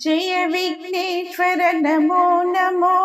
जय विघ्नेश्वर नमो नमो।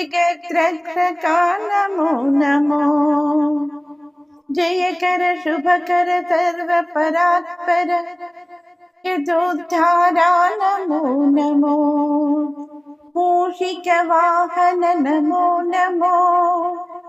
जगद्रक्षका नमो। नमो जय कर शुभ कर सर्व परात्पर। यदोद्धारा नमो। नमो मूषिक वाहन नमो नमो।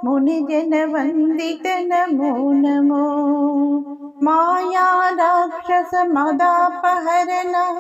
मुनिजन वन्दित नमो नमो। माया राक्षस मदापहरण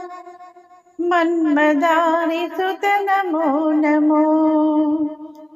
मन्मदारि सुत नमो। नमो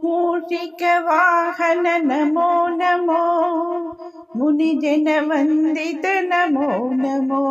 मूषिक वाहन नमो। नमो मुनिजन वन्दित नमो। नमो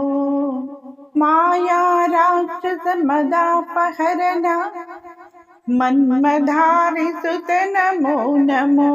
माया राक्षस मदापहरण मन्मधारि सुत नमो। नमो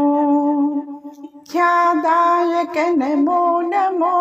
ख्यादायक नमो। नमो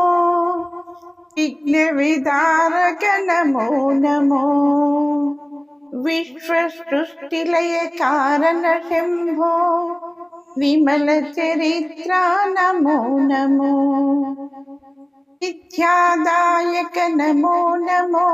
विघ्नविदारक नमो नमो। విశ్వసృష్టిలయ కారణ శంభో విమల చరిత్ర నమో నమో విద్యాదాయక నమో నమో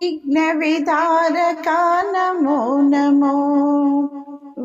విఘ్న విదారక నమో నమో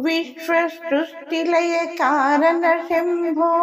విశ్వసృష్టిలయ కారణ శంభో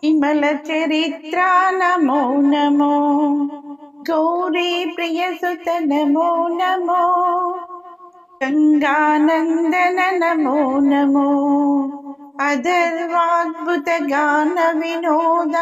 విమల చరిత్ర నమో నమో गौरी प्रियसुत नमो नमो गङ्गानन्दन नमो नमो अधर्वाद्भुतगानविनोद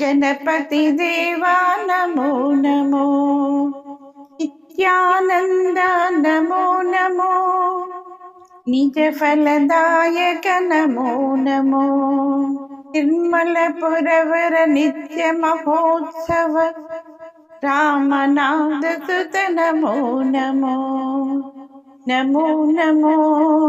गणपतिदेवा नमो नमो नित्यानन्द नमो नमो निजफलदायक नमो नमो निर्मलपुरवर नित्यमहोत्सव रामनाथसुत नमो नमो। नमो नमो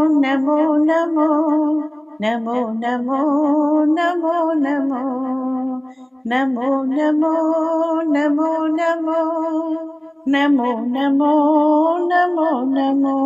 नमो नमो। नमो नमो नमो नमो। नमो नमो नमो नमो। नमो नमो नमो नमो।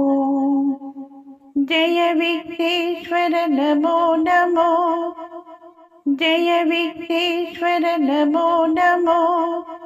जय विघ्नेश्वर, नमो नमो। जय विघ्नेश्वर, नमो नमो।